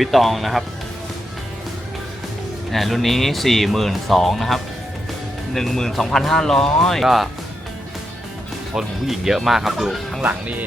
วิตตองนะครับเนี่ยรุ่นนี้สี่หมื่นสองนะครับหนึ่งหมื่นสองพันห้าร้อยก็โซนของผู้หญิงเยอะมากครับดู ข้างหลังนี่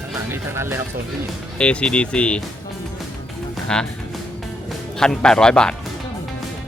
ข้างหลังนี่ทั้งนั้นเลยครับโซนผู้หญิง ACDC นะฮะพันแปดร้อยบาท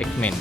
X-Men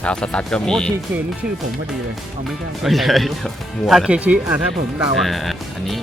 แล้วสตาร์ทก็มีโอ้ทีเคนี่ชื่อผมพอดีเลย เอาไม่ได้ไม่ใช่หมวกทานะเคชิอะถ้าผมเดาอะอ่าอันนี้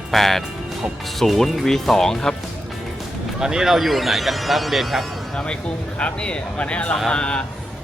860 V2 ครับ ตอนนี้เราอยู่ไหนกันครับคุณเดนครับ เราไม่กุ้งครับนี่วันนี้เรามา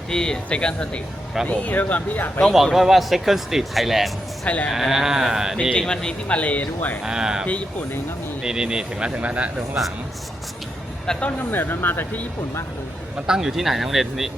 ที่ Second Street ครับผม นี่ด้วยความที่อยากไปต้องบอกด้วยว่า Second Street Thailand ไทยแลนด์อ่าจนี่ ริงๆมันมีที่มาเลด้วย อ่าที่ญี่ปุ่นเองก็มี นี่นี่นี่ถึงแล้วถึงแล้วนะเดี๋ยวข้างหลัง แต่ต้นกำเนิดมันมาจากที่ญี่ปุ่นมากดูมันตั้งอยู่ที่ไหนนะคุณเดนทีนี้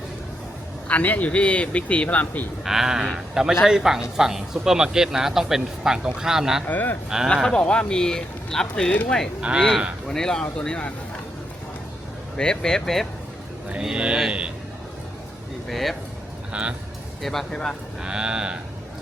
อันเนี้ยอยู่ที่บิ๊กซีพระรามสี่อ่าแต่ไม่ใช่ฝั่งฝั่งซูเปอร์มาร์เก็ตนะ ต้องเป็นฝั่งตรงข้ามนะ เอออ่าแล้วเขาบอกว่ามีรับซื้อด้วยอ่านี่ นี่วันนี้เราเอาตัวนี้มาเบฟเบฟเบฟ นี่ นี่เบฟฮะ เท่ปะเท่ปะอ่า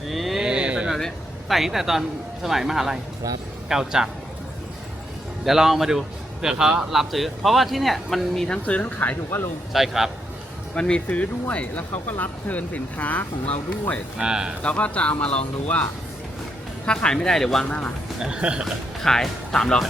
นี่เป็นแบบนี้ใส่ตั้งแต่ตอนสมัยมหาลัย ครับ เก่าจัด เดี๋ยวลองมาดูเผื่อเขารับซื้อ เพราะว่าที่เนี่ยมันมีทั้งซื้อทั้งขายถูกป่ะลุง ใช่ครับ มันมีซื้อด้วย แล้วเขาก็รับเทิร์นสินค้าของเราด้วย อ่าเราก็จะเอามาลองดูว่า ถ้าขายไม่ได้เดี๋ยววางหน้าร้านขายสามร้อย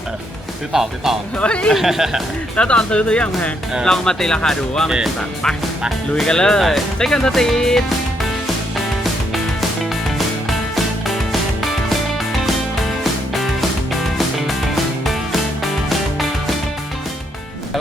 ซื้อต่อซื้อต่อ เฮ้ย แล้วตอนซื้อซื้ออย่างแพงเออ ลองมาตีราคาดูว่ามันโอเคกี่บาทไปไปลุยกันเลยเซ็กันสตรีท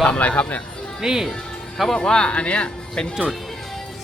ทำอะไรครับเนี่ย นี่เขาบอกว่าอันเนี้ย เป็นจุด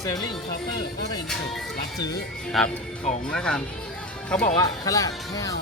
เซลลิงเคาน์เตอร์ก็เป็นจุดรับซื้อครับของแล้วกันเขาบอกว่าข้างล่างให้เอา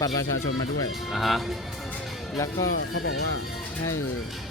บัตรประชาชนมาด้วย อ่าฮะแล้วก็เขาบอกว่าให้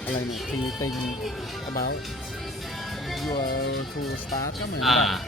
อะไรเนี่ยตีติง about your to start ก็เหมือนอ่าแบบ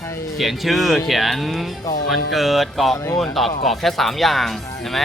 ให้เขียนชื่อเขียนกรอก วันเกิดกรอกนู่นอะไรนะตอบกรอกแค่ 3 อย่างใช่ ใช่ไหม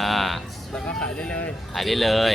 อ่าแล้วก็ขายได้เลย ขายได้เลย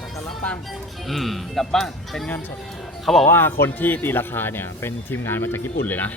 แล้วก็รับตังค์ อืม กลับบ้านเป็นเงินสด เขาบอกว่าคนที่ตีราคาเนี่ยเป็นทีมงานมาจากญี่ปุ่นเลยนะ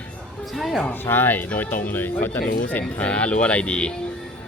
ใช่เหรอ ใช่โดยตรงเลยเฮ้ยเขาจะรู้เจ๋สิงนๆค้ารู้อะไรดี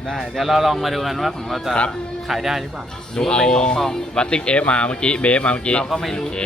ได้เดี๋ยวเราลองมาดูกันว่าของเราจะครับ ขายได้หรือเปล่าดูหรืเอาว่เป็นของปลอม วัตติกเอฟมาเมื่อกี้เบฟมาเมื่อกี้เราก็ไม่รู้ โอเค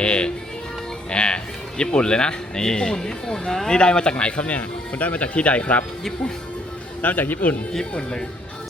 แหมญี่ปุ่นเลยนะนี่ญี่ปุ่นญี่ปุ่นนะนี่ได้มาจากไหนครับเนี่ยคุณได้มาจากที่ใดครับ ญี่ปุ่นได้มาจากญี่ปุ่น ญี่ปุ่นเลย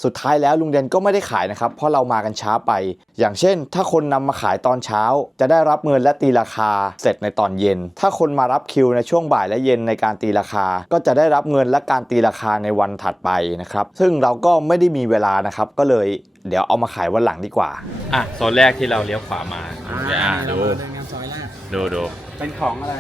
สุดท้ายแล้วลุงเดนก็ไม่ได้ขายนะครับเพราะเรามากันช้าไป อย่างเช่น ถ้าคนนำมาขายตอนเช้า จะได้รับเงินและตีราคาเสร็จในตอนเย็น ถ้าคนมารับคิวในช่วงบ่ายและเย็นในการตีราคา ก็จะได้รับเงินและการตีราคาในวันถัดไปนะครับซึ่งเราก็ไม่ได้มีเวลานะครับก็เลยเดี๋ยวเอามาขายวันหลังดีกว่า อะโซนแรกที่เราเลี้ยวขวามาอ่าดูเดินงานซอยแรกดูดูเป็นของอะไร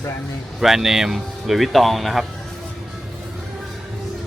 แบรนด์เนมแบรนด์เนมหลุยส์วิตตองนะครับเ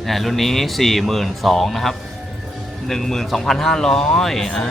นี่ยรุ่นนี้ 42,000นะครับ 12,500อ่า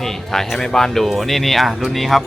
นี่ถ่ายให้แม่บ้านดูนี่นี่อะรุ่นนี้ครับ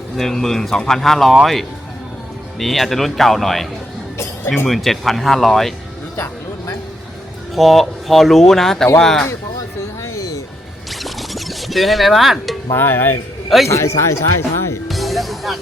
12,500 นี้อาจจะรุ่นเก่าหน่อย 17,500 รู้จักรุ่นไหมพอพอรู้นะ แต่ว่าเพราะว่าซื้อให้ ซื้อให้แม่บ้าน ไม่ไม่เอ้ย ใช่ใช่ใช่ใช่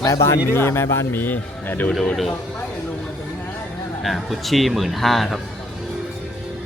แม่บ้านมีแม่บ้านมีเนี่ยดูดูดู อ่าพุชชี่หมื่นห้าครับ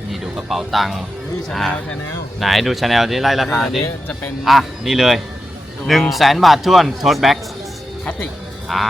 นี่ดูกระเป๋าตังค์นี่ชาแนอ่าลชาแนลไหนดูชาแนลที่ไล่ราคาดิจะเป็นอะ นี่เลย1 0 0 0 0แสนบาททวนโทษแบ็กพลาสติกอ่า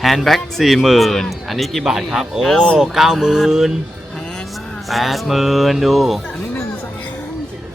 แฮนด์แบ็กสี่หมื่นอันนี้กี่บาทครับ โอ้เก้าหมื่นแพงมากแปดหมื่นดู อันนี้หนึ่งแสน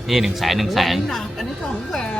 นี่หนึ่งแสนหนึ่งแสนอัหนักอันนี้สองแสน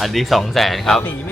อันนี้สองแสนครับสีไม่เฟดมุมไม่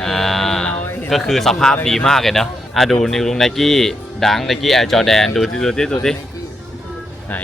อ่าเราเห็นก็คือสภาพดีมากเลยเนอะอะดูนิวลุงไนกี้ดังไนกี้แอร์จอแดนดูดิดูดิดูดิไหน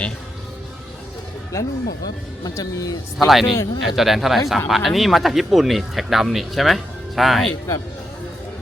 แล้วลุงบอกว่ามันจะมีเท่าไหร่นี่สติ๊กแอเกร์จอแดนเท่าไหร่ฮ้ยสามพันอันนี้มาจากญี่ปุ่นนี่แท็กดำนี่ใช่ไหมใช่แบบ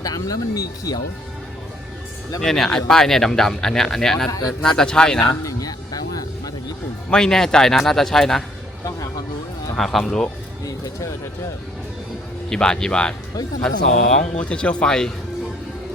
ดำแล้วมันมีเขียวแล้วมัเนี่ยเนี่ยไอ้ป้ายเนี่ยดำๆอันเนี้ยอันเนี้ยน่าจะน่าจะใช่นะ ดำอย่างเงี้ยแปลว่ามาจากญี่ปุ่นไม่แน่ใจนะน่าจะใช่นะต้องหาความรู้นะต้องหาความรู้นี่เทเชอร์เทเชอร์ กี่บาทกี่บาทเฮ้ยพันสองโมเชอร์ไฟ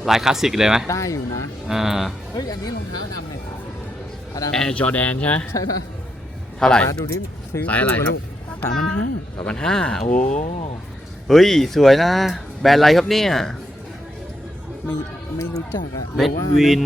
ลายคลาสสิกเลยไหมได้อยู่นะอ่าเฮ้ยอันนี้รองเท้าดำเลยอะดำแอร์จอแดนใช่ไหมใช่ปะเท่าไหร่มาดูดิซื้อไซส์อะไรครับสามพันห้าสองพันห้าโอ้เฮ้ย สวยนะ แบรนด์อะไรครับเนี่ย ไม่ไม่รู้จักอะเบดวิน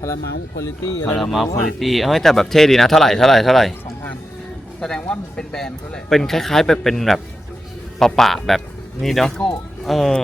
พาราเมาส์คุณภาพพารามาคุณภาพเฮ้ยแต่แบบเท่ดีนะ เท่าไหร่เท่าไหร่เท่าไหร่สองพันแสดงว่ามันเป็นแบรนด์เขาเลยเป็นคล้ายๆแบบเป็นแบบ ปะปะๆแบบนี่เนาะ โก้เออ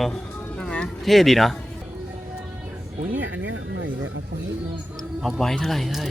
ใช่ไหมเท่ดีนะ โอ้ยเนี่ยอันเนี้ยใหม่เลยเอาไปนิดนึงเอาไว้เท่าไหร่เท่าไหร่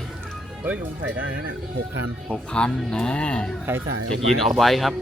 เฮ้ยลุงใส่ได้นะเนี่ยหกพันหกพันนะใครสายเช็คอินเอาไว้ครับ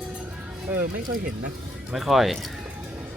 เออไม่ค่อยเห็นนะ ไม่ค่อย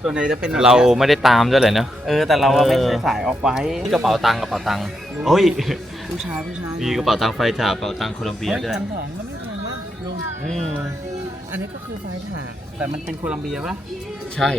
ตัวไหนจะเป็นแบบเรานี้ยไม่ได้ตามด้วยเลยเนาะ เออแต่เราอะเออไม่ใช่สายออกไว้นี่กระเป๋าตังค์กระเป๋าตังค์โอ้ย ผู้ชายผู้ชายมีกระเป๋าตังค์ไฟฉาบกระเป๋าตังค์โคลัมเบียเฮ้ยด้วย พันสองก็ไม่แพงวะลุง อืม อันนี้ก็คือไฟถากแต่มันเป็นโคลัมเบียปะใช่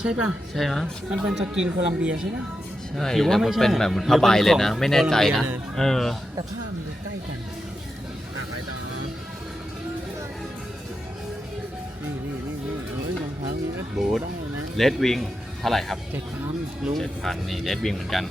ใช่ป่ะใช่ไหมยมันเป็นสกินโคลัมเบียใช่ป่ะใช่หรือว่าแต่ไม่มันใช่ เป็นแบบเหมือนผ้าใบเลยนะ ไม่แน่ใจนะโคลัมเบียเลยเออ แต่ผ้ามันดูใกล้กันอะไปต่อนี่นี่นี่นี่เฮ้ยรองเท้านี้ก็บูท ได้นะเลดวิงเท่าไหร่ครับเจ็ดพันลุงเจ็ดพันนี่เลดวิงเหมือนกัน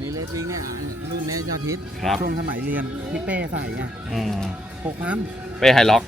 นี่เลสวิงเนี่ยรุ่นเนี้ยยอดฮิตครับ ช่วงสมัยเรียนพี่เป้ใส่อะอืมหกพัน เป้ไฮล็อก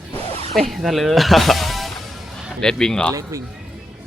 เป๊ะซะเลย เลดวิงเหรอ เลสวิง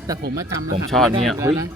แต่ผมมาจำรหัสผมชอบเนี่ยไม่เฮ้ยได้ะ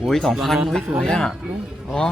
อุ้ยสองพันเฮ้ยสวยอะลุงอ๋อ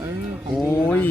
เออของโอ้ดี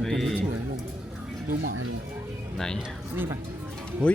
ยนะเฮ้ตัวยนี้สวยลุงดูเหมาะเลยลุงไหน นี่ป่ะเฮ้ย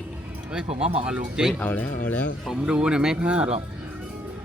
เฮ้ยผมว่าเหมาะกับลุงจริเฮ้ยงเอาแล้วเอาแล้วผมดูเนี่ยไม่พลาดหรอก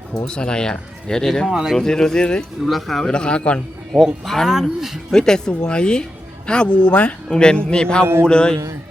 โหอะไรอะ เดี๋ยวเดี๋ยวยี่เดี๋ยวห้ออะไร ดูสิดูสิดูสิดูราคาไว้ดูราคาก่อนก่อนหกพันเฮ้ยแต่สวย ผ้าวูมะลุงเด่นนี่ผ้าวูเลย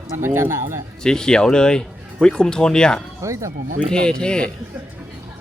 มันมันจะหนาวแหละ สีเขียวเลยเฮ้ยคุมโทนดีอะเฮ้ยแต่ผมว่าเฮ้ยเท่เท่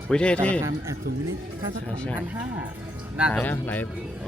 เฮ้ยเท่แต่เท่ราคาแอบสูงนิดค่าสักใช่สองใช่พันห้าน่าไหนจะอะไหน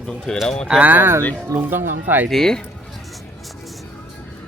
ลุงถือแล้วมาเทียบอ่ากันดิลุงต้องลองใส่ที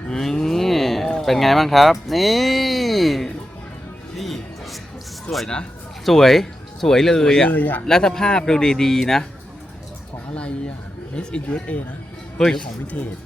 นี่เป็นไงบ้างครับ นี่นี่สวยนะ สวยสวยเลยอะสวยเลยอะแล้วสภาพดูดีๆนะ ของอะไรอะ Made in USA นะ เฮ้ยของวินเทจ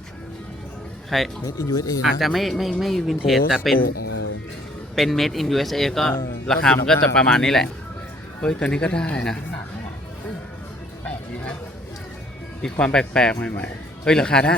ใคร Made in USA อาจจะไม่ไม่ไม่วินเทจแต่เป็นออเป็น made in USA ก็เออราคามันก็จะประมาณนี้แหละ เฮ้ย ตัวนี้ก็ได้นะ แปลกดีฮะมีความแปลกๆใหม่ๆ เฮ้ย ราคาได้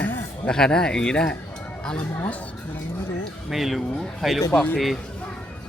ราคาได้ อย่างนี้ได้ อารามอสอะไรไม่รู้ ไม่รู้ ใครรู้แต่บอกดีที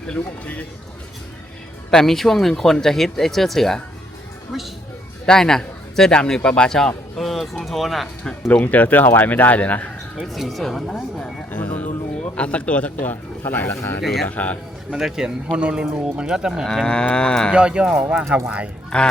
ไม่รู้ผมทีแต่มีช่วงหนึ่งคนจะฮิตไอ้เสื้อเสือได้นะ เสื้อดำนี่ปะบาชอบ เออคุมโทนอะ ลุงเจอเสื้อฮาวายไม่ได้เลยนะเฮ้ยสีเสือมันได้เนี่ยเอฮออโนลูลูก็อะสักตัวสักตัวเท่าไหร่ราคาดูราคา มันจะเขียนฮอนโนลูลูมันก็จะเหมือนอ่าเป็นย่อๆว่าฮาวาย อ่า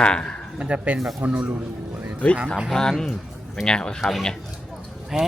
มันจะเป็นแบบฮอนโนลูลูอะไรเฮ้ยถสามพันเป็นไงราคาเป็นไง แพ้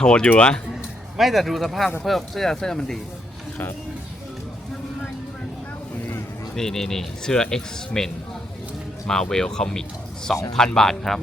โหดอยู่อะไม่แต่ดูสภาพสภาพเสื้อเสื้อมันดีครับ นี่นี่นี่นี่เสื้อ X-Men Marvel Comic 2,000 บาทครับ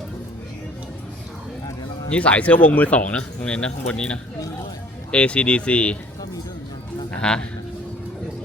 นี่สายเสื้อวงมือสองนะตรงนี้นะข้างบนนี้นะมีด้วย ACDC ก็มีด้วยเหมือนกันนะฮะ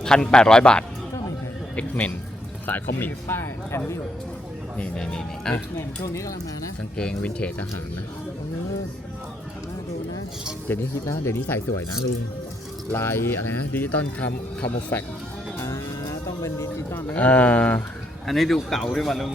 พันแปดร้อยบาทก็ไม่แพง X-Men สายคอมิกป้ายแอนวิลนี่นี่นี่นี่อะเนี่ยช่วงนี้กำลังมานะกางเกงวินเทจทหารนะเออน่าดูนะเดี๋ยวนี้ฮิตนะเดี๋ยวนี้ใส่สวยนะลุงลายอะไรนะดิจิตอลคามคาโมแฟกอ่าต้องเป็นดิจิตอลนะอ่าอันนี้ดูเก่าด้วยว่ะลุง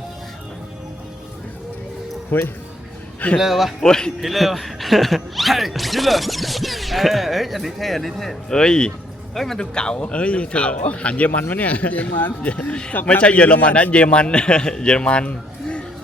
เฮ้ย ฮิลเลอร์วะเฮ้ยฮิลเลอร์วะเฮ้ยฮิลเลอร์เอ้ยเอ้ยอันนี้เท่อันนี้เท่เอ้ย เฮ้ยมันดูเก่าเอ้ยเธอเก่าอาหารเยอรมันวะเนี่ย เยอรมันไม่ใช่เยอรมันนะ เยอรมัน เยอรมัน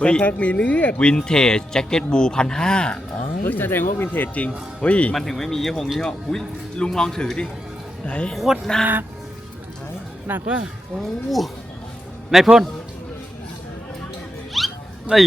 สัเฮ้กยพักมีเลือดวินเทจแจ็คเก็ตบูพันห้าเฮ้ยแสดงว่าวินเทจจริง เฮ้ย มันถึงไม่มียี่ห้อยี่ห้ออุ้ยลุงลองถือดิไหนโคตรหนักหนักว่ะโอ้นายพ่นนี่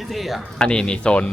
พี่เท่อะอันนี้นี่โซน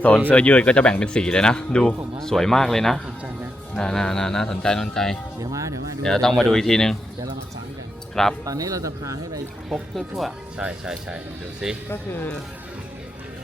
โซนเสื้อยืดก็จะแบ่งเป็นสีเลยนะ ดูผมว่าสวยมากเลยนะสนใจนะน่าน่าน่าน่าสนใจน่าสนใจ เดี๋ยวมาเดี๋ยวมาเดี๋ยวต้องมาดูอีกทีนึงเดี๋ยวเรามาฟังกันครับ ตอนนี้เราจะพาให้ไปพกทั่วใช่ใช่ใช่ดูสิๆก็คือ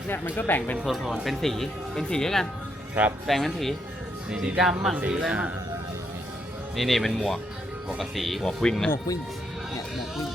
เนี่ยมันก็แบ่งเป็นโทนๆเป็นสีเป็นสีด้วยกัน ครับแบ่งเป็นสีนี่สีดำมั่งสีอะไรมั่งนี่นี่เป็นหมวกหมวกกับสีหมวกวิ่งหมนะวกวิ่งเนี่ยหมวกวิ่ง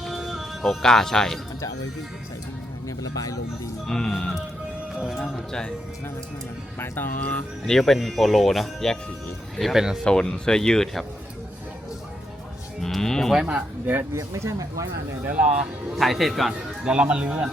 โฮก้าใช่มันจะเอาไว้วิ่งใส่วิ่ง เนี่ยมันระบายลมดีอืมเออน่าสนใจน่ารักน่ารักไปต่ออันนี้ก็เป็นโปโลเนาะแยกสีอันนี้เป็นโซนเสื้อยืดครับอืมเดี๋ยวไว้มาเดี๋ยวเดี๋ยวไม่ใช่ไว้มาเลยเดี๋ยวรอถ่ายเสร็จก่อนเดี๋ยวเรามาลื้อกัน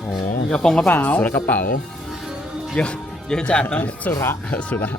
โอ้มีกระโปรงกระเป๋าสุรกระเป๋าเยอะเยอะจัดเนอะสุระสุระ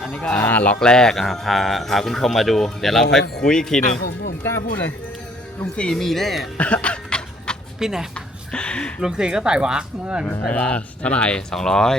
อันนี้ก็อ่าล็อกแรกอะพาพาคุณผู้ชมมาดู เดี๋ยวเราค่อยคุยอีกทีนึง อะผมผมกล้าพูดเลยลุงสีมีแน่ พี่แนลุงสีก็ใส่วักเมื่อวานมันใส่วักเท่าไหร่สองร้อย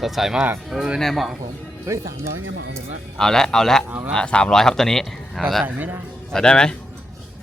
สดใสมาก เออแน่เหมาะกับผมเฮ้ยสามร้อยเนี่ยเหมาะกับผมละ เอาละเอาละเอาละ สามร้อยครับตัวนี้เอาแต่ละใส่ไม่ได้ใส่ได้ไหม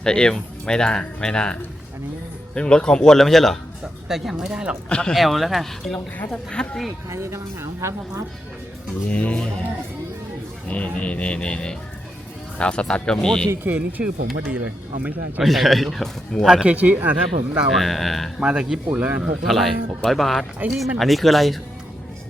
ใส่เอ็มไม่ได้ไม่ได้อันนี้เรื่องลดความอ้วนแล้วไม่ใช่เหรอ แต่แต่ยังไม่ได้หรอกทับแอลแล้วค่ะมีรองเท้าสทัดนี่ใครกำลังหารองเท้าสทัดนี่นี่นี่นี่นี่เท้าสตั๊ดก็มีโอ้ทีเคนี่ชื่อผมพอดีเลย เอาไม่ใช่ชื่ไม่อใครใช่ไม่รู้มัวทานะเคชิอะถ้าผมเดาอะอ่าอ่ามาจากญี่ปุ่นแล้วกันเท่าไหร่หกร้อยบาท ไอ้นี่มันอันนี้คืออะไร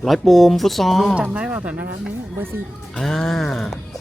ร้อยปูมฟุตซอลลุงจำได้เปล่าแต่นะครับนี้เบอร์สิบอ่า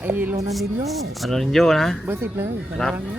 ไอ้โรนัลดินโญ่อันโรนินโยนะ เบอร์สิบเลยสัญครัญาบณนี้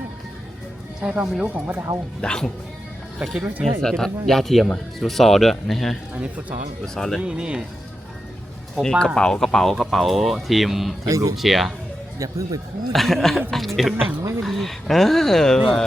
ใช่เปล่าไม่รู้ผมก็เดาเดาแต่คิดว่าใช่เนี่ยสคิดตั๊ดว่าย่าเทียมอะฟุตซอลด้วยนะฮะอันนี้ฟุตซอลฟุตซอลเลยนี่นี่โคนี่ป้ากระเป๋ากระเป๋ากระเป๋าทีมทีมลูกเชียร์ อย่าเพิ่งไปพูดตำแหน่งไม่ดีเออว่ะ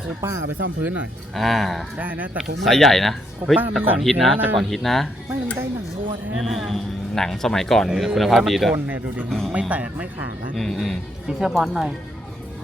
โคป้าเอาไปซ่อมพื้นหน่อย อ่า ได้นะ แต่โคป้า สายใหญ่นะโคเฮ้ยป้ามันแต่ก่อนฮิตนะหนังแท้นะ แต่ก่อนฮิตนะ ไม่มันได้หนังวัวแท้อืมนะอืมหนังสมัยก่อนคุณภาพดีด้วยแล้มันทนเนี่ยดูดิอืม ไม่แตกไม่ขาดนะอืมอืมมีเสื้อบอลหน่อย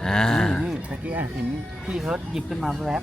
อ่า นี่นี่เมื่อกี้อะเห็นพี่เขาหยิบขึ้นมาแวบ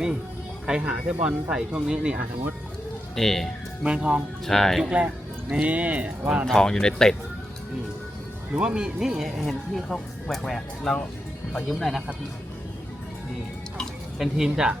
นี่ใครหาเสื้อบอลใส่ช่วงนี้นี่อะสมมตินี่เมืองทองใช่ ยุคแรกนี่ว่าทองอยู่ในเต็ดอืม หรือว่ามีนี่เห็นพี่เขาแหวกแหวกเราขอยืมหน่อยนะครับพี่นี่เป็นทีมจาก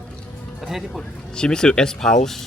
ประเทศญี่ปุ่นชิมิสึเอสพาวส์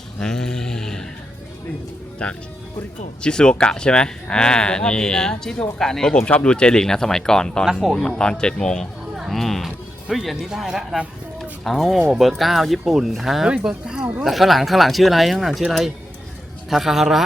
นี่จากกุริโกะชิซูโอกะใช่ไหมอ่าเสื้อผ้นี่ดีนะชิโตกะเนี่ยเพราะผมชอบดูเจลิกนะสมัยก่อนตอนนักโขอยู่ตอนเจ็ดโมงอืมเฮ้ยอันนี้ได้แล้วนะเอ้าเบอร์เก้าญี่ปุ่นครับเฮ้ยเบอร์เก้าด้วยแต่ข้างหลังข้างหลังชื่ออะไรข้างหลังชื่ออะไรทาคาฮาระ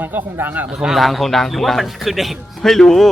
มันก็คงดังอะคงดังคงดังหรือว่าคงดังมันคือเด็ก ไม่รู้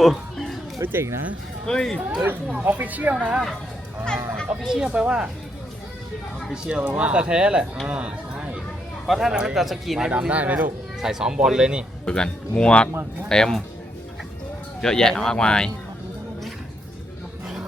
เฮ้ยเจ๋งนะ เฮ้ยออฟฟิเชียลนะออฟฟิเชียลแปลว่าพี่เชื่อว่าแต่แท้แหละ อ่าใช่เพราะถ้าเราไม่ตัดสกรีนมาให้ดำได้ไหมลูกกใส่ซ้อมบอลเลยนี่ดูกันหมวกเต็ม เยอะแยะมากมาย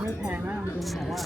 ไม่แพงนะมันเป็นแบบว่า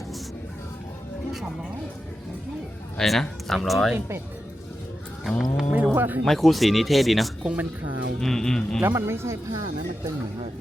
ที่สามร้อยอะไรนะสามร้อย เป็ด ไม่รู้ว่า ไม่คู่สีนี้เท่ดีเนอะคงเป็นคราว อืมอืมอืมแล้วมันไม่ใช่ผ้านะ มันเป็นเหมือนแบบ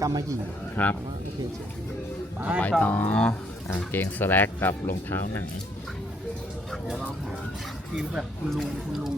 กำมะหยี่ครับว่าโอเคเจ๋งไปต่ออ่าเกงสแลกกับรองเท้าหนังเดี๋ยวเราหาฟิลแบบคุณลุงคุณลุง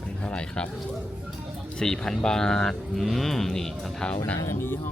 เป็นเท่าไหร่ครับ 4,000 บาท อืม นี่รองเท้าหนัง มียี่ห้อ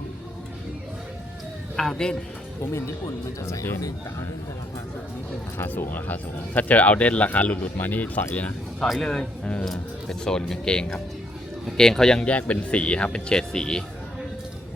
อาเดนผมเห็นญี่ปุ่นมันจะใส่เอาเด่นแต่เอาเด่นจะราคาสูงนิดนึงราคาสูงราคาสูง ถ้าเจอเอาเด่นราคาหลุดๆมานี่สอยเลยนะถอยเลยเออเป็นโซนกางเกงครับกางเกงเขายังแยกเป็นสีครับ เป็นเฉดสี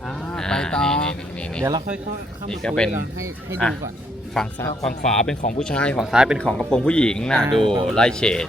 อ่าไปต่อนี่นี่นี่นี่เดี๋ยวเราค่อยเข้าเข้านี่มาก็คุยเป็นกันให้ให้ดูก่อน ฝั่งซ้ายฝั่งขวาเป็นของผู้ชายฝั่งซ้ายเป็นของกระโปรงผู้หญิงนะอ่า ดูไล่เฉด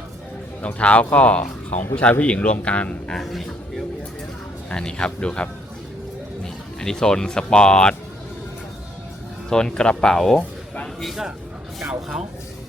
รองเท้าก็ของผู้ชายผู้หญิงรวมกันอ่านี่อันนี้ครับดูครับนี่อันนี้โซนสปอร์ต โซนกระเป๋า บางทีก็เก่าเขา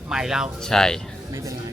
ใหม่เราใช่ ไม่เป็นไร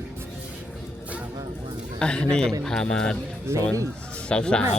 เราก็ว่าไปอะนี่จะเป็พามาโซน Lady สาวสาว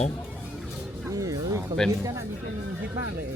นี่เอ้ยอ๋อของเป็น ฮิตด้านนี้เป็นฮิตมากเลย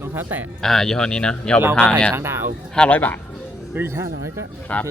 รองเท้าแตะๆอ่ายี่ห้อนี้นะยี่ห้อบนเราก็ห้างใส่เนี่ยช้างดาวห้าร้อยบาท เฮ้ยห้าร้อยก็ครับ โอ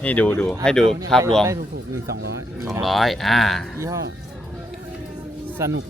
เนี่ดูดูให้ดูภาพรวมได้ถูกๆอีกสองร้อยสองร้อยอ่า ยี่ห้อสนุก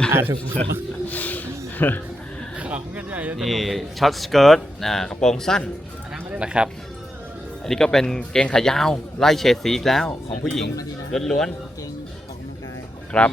อ่าถูกของกั นใหญ่แล้วสนี่กช็อตสเกิร์ตอ่ากระโปรงสั้นนะครับ อันนี้ก็เป็นเกงขายาวไล่เฉดสีอีกแล้วของผู้หญิงล้วนเกงออกกำลังกายๆครับ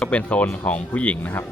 ก็เป็นโซนของผู้หญิงนะครับ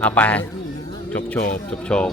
เอาไปจบโชบจบโชบ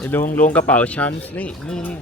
นี่ลุงลุงกระเป๋าชัมส์นี่นี่นี่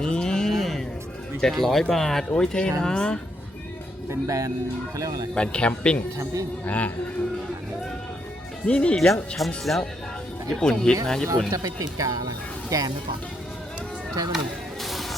นี่เจ็ดร้อยบาท โอ้ยเท่นะ เป็นแบรนด์เขาเรียกว่าอะไร แบรนด์แคมปิ้ง แคมปิ้ง อ่า นี่นี่อีกแล้วชัมส์แล้ว ญี่ปุ่นฮิตนะญี่ปุ่นจะไปติดกาอะไรแกนหรือเปล่าใช่ไหมหนุ่ม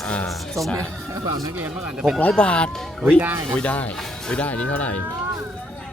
อ่าทรงเนี้ยถ้าเปล่านักเรียนเมื่อก่อนจะหเป็นกร้อยบาทเฮ้ยได้นะเฮ้ยได้เฮ้ยได้นี่เท่าไหร่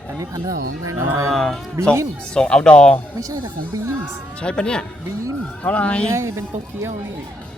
อันนี้พันสองแพงหน่อ่อยาบีม ส่งส่งเอาดอไม่ใช่แต่ของบีมส์ใช่ปะเนี่ย บีมเท่าไหร่นี่ไงเป็นโตเกียวนี่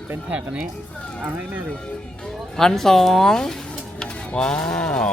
เป็นแท็กอันนี้เอาให้แม่ดูพันสองว้าว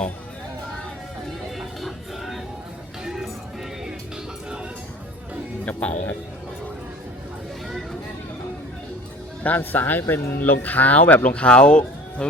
กระเป๋าครับ ด้านซ้ายเป็นรองเท้าแบบรองเท้า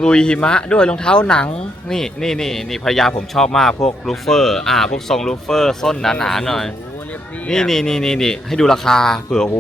ลุยหิมะด้วยรองเท้าหนังนี่นี่นี่นี่ภรรยาผมชอบมากพวกลูเฟอร์ อ่า พวกทรงลูเฟอร์ส้นหนาๆหน่อยโอ้เรียบนี่นี่นี่นี่นี่ให้ดูราคาเผื่อโอ้โห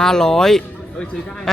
ห้าร้อยเอ้ยซื้อได้แหม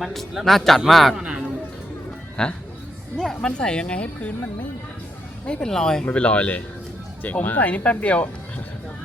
มันแล้วน่าจัดมากฮะเนี่ยมันใส่ยังไงให้พื้นมันไม่ ไม่เป็นรอย ไม่เป็นรอยเลย เจ๋งผมมากใส่นี่แป๊บเดียว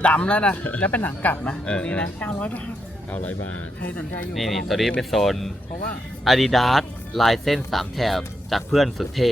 ดำแล้วนะ แล้วเป็นหนังกลับนะเออนี่นะ900บาทเก้าร้อยบาท ใครสนใจอยู่นี่นี่ก็ลองตัวนี้เป็นโซน เพราะว่า Adidas ลายเส้น 3 แถบจากเพื่อนสุดเท่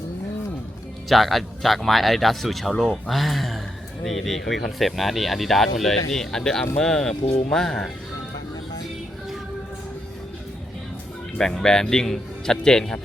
อืม จากจากไม้ Adidas สู่ชาวโลกอ่านี่นี่เขามีคอนเซปต์นะ นี่ Adidas หมดเลย นี่ Under Armour Puma แบ่งแบรนดิ้งชัดเจนครับ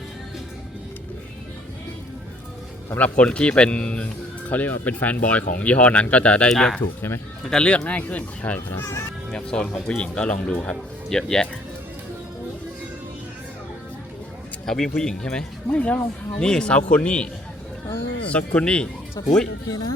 สำหรับคนที่เป็น เขาเรียกว่าเป็นแฟนบอยของยี่ห้อนั้นก็จะได้เลือกถูกใช่ไหมมันจะเลือกง่ายขึ้น ใช่ครับเนี่ยโซนของผู้หญิงก็ลองดูครับ เยอะแยะเท้าวิ่งผู้หญิงใช่ไหมไม่แล้วรองเท้านี่นี่ซาวคนนี่เออซาวคนนี่สภาพอุ้ยโอเคนะ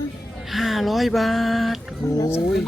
ห้าร้อยบาทโอ้ย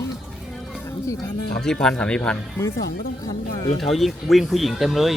สามสี่พันนะสามสี่พันสามสี่พันมือสองก็ต้องพันกว่ารองเท้ายิงวิ่งผู้หญิงเต็มเลย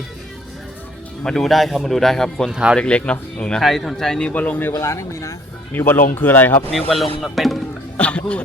มาดูได้ครับมาดูได้ครับคนเท้าเล็กๆเนาะหนูนะ ใครสนใจนิวบอลลงนิวบาลานซ์มีนะ นิวบอลลงคืออะไรครับ นิวบอลลงเป็นคำพูด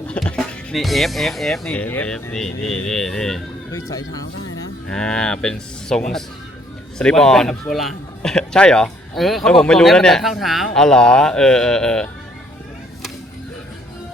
นี่ F F F นี่เอ F ฟนี่นี่นี่นี่เฮ้ยใส่เท้าได้นะ อ่า เป็นทรงสลิปออนแบบโบราณ ใช่เหรอ เออเออผมไม่รู้นะเนี่ยเท้าเท้าอ๋อเหรอ เออเออเออ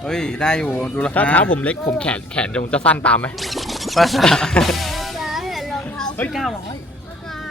เฮ้ย ได้อยู่ ดูราคาถ้าเท้าผมเล็กผมแขนแขนจะสั้นตามไหมภาษาจะเห็นรองเท้าเฮ้ย900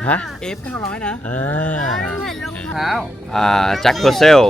ฮะ F 900นะอ่าเห็นรองเท้าเท้าอ่าแจ็คเพอร์เซล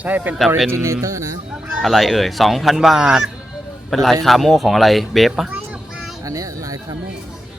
ใช่เป็น แต่เป็น Originator นะ อะไรเอ่ย 2,000 บาท เป็นลายคาโมของอะไรเบฟปะอันเนี้ยลายคาโม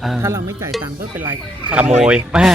อ่าถ้าเราไม่จ่ายตังค์ก็เป็นลายขโมยแม่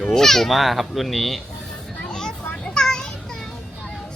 ดูพูม่าครับรุ่นนี้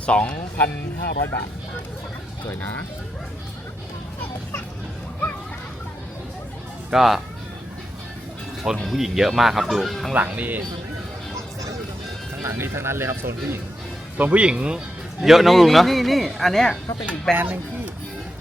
2,500 บาท สวยนะ ก็โซ นของผู้หญิงเยอะมากครับดูข้างหลังนี่ข้างหลังนี่ทั้งนั้นเลยครับโซนผู้หญิงโซนผู้หญิงเยอะนะลุงเนาะนี่นี่อันเนี้ยก็เป็นอีกแบรนด์หนึ่งที่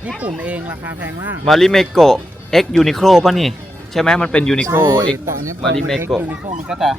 ญี่ปุ่นเองราคาแพงมากมาริเมโกะ X Uniqlo ป่ะนี่ ใช่ไหมมันเป็น Uniqlo ใช่ X แต่อันเนี้ยมาริเมโกะยูนิโคมันก็จะ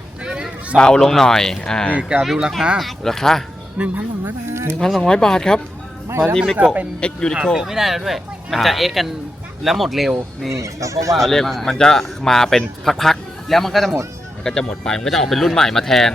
เบาลงหน่อยอ่านี่กาดูราคาราคา1,200บาท1,200บาทครับไมาริเมโกะแล้วนจะ X Uniqlo หาซื้อไม่ได้แล้วด้วย มันอ่าจะ X กัน แล้วหมดเร็วนี่เราก็ว่าเขาเรียกามันจะมาเป็นพักแล้วมันก็จะหมดๆ มันก็จะหมดไป มันก็จะออกเป็นรุ่นใหม่มาแทน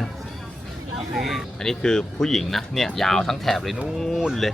โอเคอันนี้คือผู้หญิงนะ เนี่ยยาวทั้งแถบเลยนู่นเลย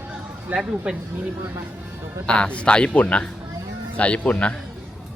แล้วดูเป็นมินิมอลมากดูเขาจัดอ่าสีสไตล์ญี่ปุ่นนะ สไตล์ญี่ปุ่นนะ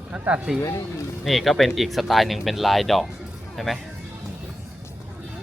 เขาจัดสีไว้ได้ดีนี่ก็เป็นอีกสไตล์หนึ่งเป็นลายดอกใช่ไหม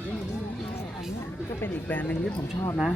นี่นี่นี่อันเนี้ยก็เป็นอีกแบรนด์หนึ่งที่ผมชอบนะ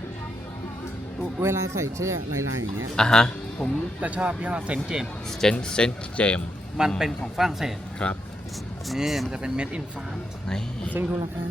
เวลาใส่เสื้อลายๆอย่างเงี้ย อะฮะผมจะชอบยี่ห้อเซนเจมเจนเซนเจมมันเป็นของฝรั่งเศสครับนี่มันจะเป็น made in France นี่ซึ่งดูราคา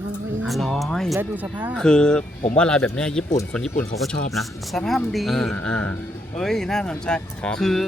อร่อยและดูสภาพ คือผมว่าลายแบบเนี้ยญี่ปุ่นคนญี่ปุ่นเขาก็ชอบนะ สภาพมันดีอ่าอ่าเอ้ย น่าสนใจครับคือ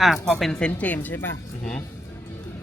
อะพอเป็นเซนต์เจมส์ใช่ป่ะอือฮึ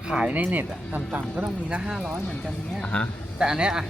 ขายในเน็ตอะต่ำๆก็ต้องมีละห้าร้อยเหมือนกันเนี้ยอะฮะแต่อันเนี้ยอะ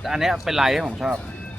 แต่อันเนี้ยเป็นลายที่ผมชอบ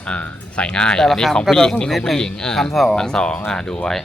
อ่าใส่ง่ายแต่อัรานนี้คาของผู้หญิงมันก็นี่ของผู้หญิงจะอ่าพันสองพันสอง อ่าดูไว้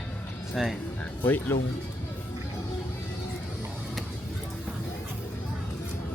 ใช่เฮ้ยลุง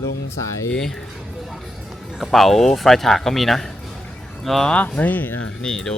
ลุงใส่กระเป๋าฟรายถากก็มีนะ เหรอนี่อ่านี่ดู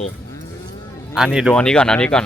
อันนี้ดูอันนี้ก่อนเอาอันนี้ก่อน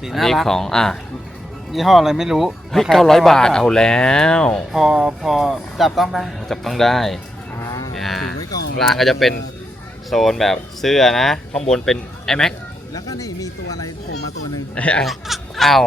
สีอันน่านี้รักของอ่ายี่ห้ออะไรไม่รู้เฮ้ยคเก้าร้อยบาทเอาแล้วพอพอจับต้องได้จับต้องได้ อ่า ถือไว้ก่อน ข้างล่างก็จะเป็น โซนแบบเสื้อนะ ข้างบนเป็น i Max แล้วก็นี่มีตัวอะไรโผล่มาตัวหนึ่ง อ้าว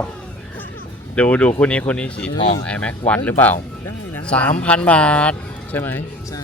ดูดูคู่นี้คู่นี้สีทองเฮ้ย i Max วันหรือเปล่า ได้นะ3,000 บาท ใช่ไหมใช่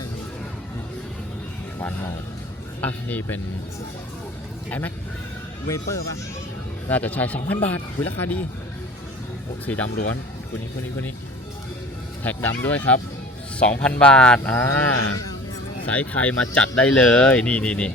วันหมดอะ นี่เป็น i Max เวเปอร์ป่ะน่าจะใช่2,000 บาทหุยราคาดีโอ้สีดำล้วนคู่นี้คู่นี้คู่นี้ แท็กดำด้วยครับ 2,000 บาท อ่าไซ ส์ใครมาจัดได้เลยนี่นี่นี่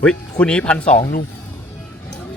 เฮ้ยคู่นี้พันสองนุ่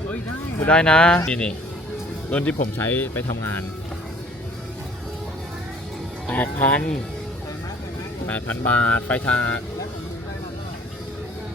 เฮ้ยได้พูดได้นะนี่นี่รุ่นที่ผมใช้ไปทำงานแปดพันแปดพันบาทไฟทาก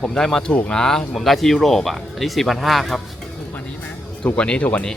ผมได้มาถูกนะ ผมได้ที่ยุโรปอะ อันนี้สี่พันห้าครับ ถูกกว่านี้ไหมถูกกว่านี้ถูกกว่านี้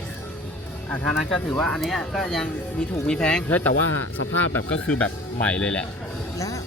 อะทางนั้นก็ถือว่าอันเนี้ยก็ยังมีถูกมีแพง เฮ้ยแต่ว่าสภาพแบบก็คือแบบใหม่เลยแหละ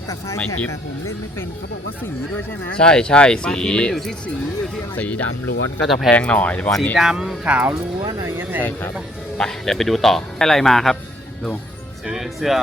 และแต่ไฟไมค์แท็กกิฟต์ แต่ผมเล่นไม่เป็นเขาบอกว่าสีด้วยใช่ไหมใช่ใช่บางสี ทีมันอยู่ที่สีอยู่ที่อะไรสีดำล้วนก็จะแพงหน่อยประมาณสีนี้ ดำขาวล้วนอะไรเงี้ยแพใช่งครับใช่ปะไปเดี๋ยวไปดูต่อ ได้อะไรมาครับลุงซื้อเสื้อ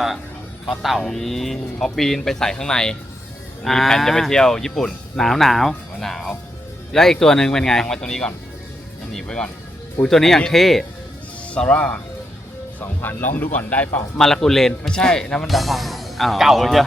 คอเต่านี่ คอปีนไปใส่ข้างในอ่ามี มีแผนจะไปเที่ยวญี่ปุ่นหนาวหนาวหนาวแล้วอีกตัวหนึ่งเป็นไงตั้งไว้ตรงนี้ก่อนหนีบไว้ก่อนอุ้ยตัวนี้อย่างเท่ซาร่าสองพันลองดูก่อนได้เปล่ามาลากูเลนไม่ใช่นะมันดาฟังอ๋อเก่าใช่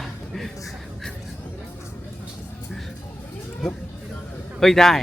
เฮ้ยได้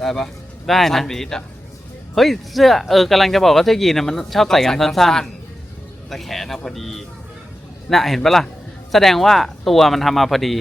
ได้ปะได้สั้นะนบีดอะเฮ้ยเสื้อเออกำลังจะบอกว่าเสื้อยีนน่ะมันชอบใส่กันสั้นๆแต่แขนน่ะพอดีๆน่ะเห็นปะล่ะแสดงว่าตัวมันทำมาพอดี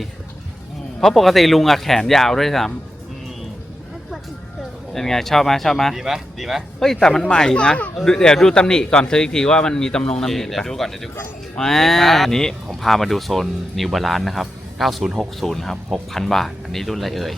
เพราะปกติลุงอะแขนยาวด้วยซ้อืมให้กดอีกเติมำเป็นไงชอบไหมชอบไหมดีไหมดีไหม เฮ้ยแต่มันใหม่นะดูเดี๋ยวดูตำหนิก่อนซื้ออีกทีว่ามันมีตำนงตำหนิเดี๋ยปะวดูก่อนเดี๋ยวดูก่อน อ่า อันนี้ผมพามาดูโซน New Balance นะครับ 9060 ครับ 6,000 บาท อันนี้รุ่นอะไรเอ่ย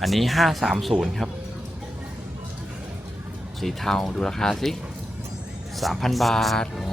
อันนี้ 530 ครับ สีเทา ดูราคาสิ 3,000 บาท โอ้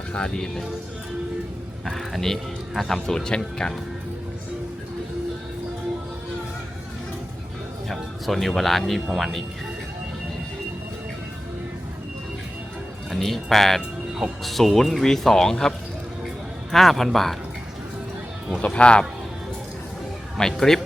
ราคาดีเลย อะ อันนี้ 530 เช่นกันครับโซน New Balance นี่ประมาณนี้ อันนี้ 860 V2 ครับ 5,000 บาท หสภาพ ใหม่กริป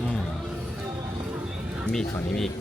อืมมีอีกฝั่งนี้มีอีก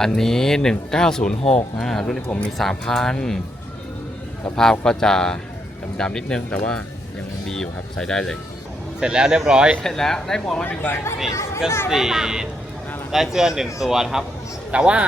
อันนี้ 1906อ่ารุ่นที่ผมมี 3,000 สภาพก็จะดำๆนิดนึง แต่ว่ายังดีอยู่ครับใส่ได้เลย เสร็จแล้วเรียบร้อย เสร็จแล้วได้หมวกมาหนึ่งใบนี่เครื่องสตรีทได้เสื้อหนึ่งตัวนะครับ แต่ว่า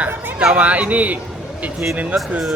จะมาอีนี่อีกอีกทีนึงก็คือ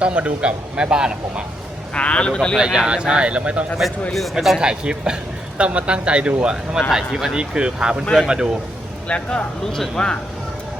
ต้องมาดูกับแม่บ้านอะผมอะ อ่ามาแล้ดูวมันกับจะภรเลือกรยาง่ายใช่ไหมแล้วไม่ต้องถ้าไม่จะช่วยเลือกไม่ต้องถ่ายคลิป ต้องมาตั้งใจดูอะถ้ามาถ่ายคลิปอันนี้คือพาเพื่อนๆมาดูแล้วก็รู้สึกว่า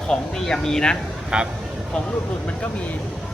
ของดีอะมีนะครับ ของหลุดๆมันก็มี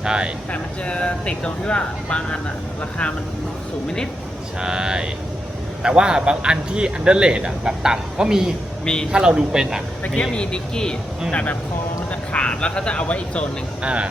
ใช่ แต่มันจะติดตรงที่ว่าบางอันอะราคามันสูงไปนิด ใช่ แต่ว่าบางอันที่อันเดอร์เลดอะแบบต่ำก็มีมีถ้าเราดูเป็นอะตะเกียมีดิกกี้อืมแต่แบบพอมันจะขาดแล้วเขาจะเอาไว้อีกโซนหนึ่งอ่า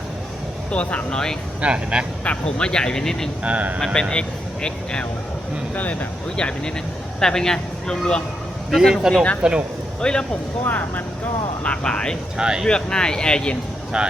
ตัวสามน้อยอ่าเห็นไหม แต่ผมว่าใหญ่ไปนิดนึง อ่ามันเป็น X XL อืม ก็เลยแบบเอ้ยใหญ่ไปนิดนึง แต่เป็นไง รวมๆดีก็สนุกนะสนุก เอ้ยแล้วผมก็ว่ามันก็หลากหลาย ใช่ เลือกง่ายแอร์เย็น ใช่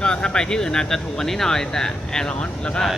ก็ถ้าไปที่อื่นอาจจะถูกกว่านี้หน่อยแต่แอร์ร้อนแล้วก็ใช่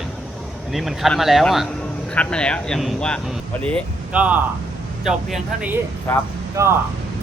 อันนี้มันคัดมาแล้วอะมันคัดมาแล้วอย่างว่า อืมวันนี้ก็จบเพียงเท่านี้ ครับก็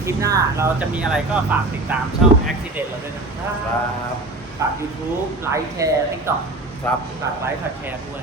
คลิปหน้าเราจะมีอะไรก็ฝากติดตามช่อง Accident เราด้วยนะครับ ฝาก YouTube ไลค์แชร์ TikTok ครับฝากไลค์ฝากแชร์ด้วย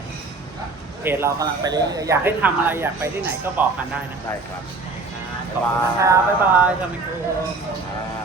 เพจเรากำลังไปเรื่อยๆอยากให้ทำอะไรอยากไปที่ไหนก็บอกกันได้นะได้ครับขอบคุณนะครับบ๊ายบายทามิโกอ่า